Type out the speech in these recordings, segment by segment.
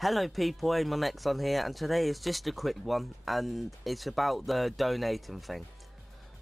Hello people, I'm on here and today is just a quick one and it's about the donating thing.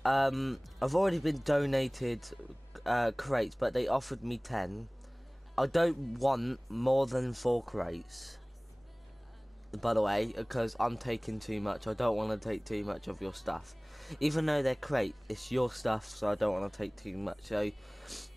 Um, I've already been donated uh, crates but they offered me 10. I don't want more than 4 crates. By the way, because I'm taking too much, I don't want to take too much of your stuff. Even though they're crate, it's your stuff so I don't want to take too much. So,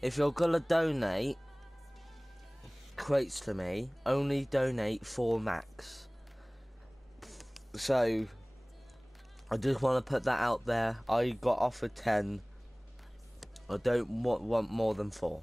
if you're gonna donate, crates to me, only donate four max. So, I just want to put that out there. I got offered 10. I don't want, want more than four.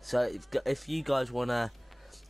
So, if, if you guys want to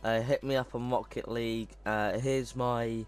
uh, hit me up on Rocket League, uh, here's my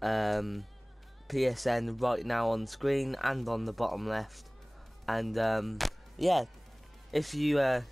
um, PSN right now on screen and on the bottom left. And um, yeah, if you uh,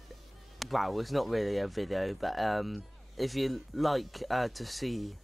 well, it's not really a video, but um, if you like uh, to see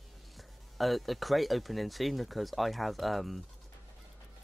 a, a crate opening soon, because I have um,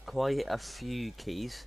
quite a few keys,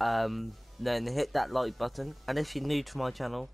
um, then hit that like button, and if you're new to my channel,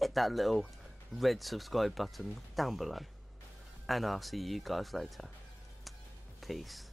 hit that little red subscribe button down below, and I'll see you guys later. Peace.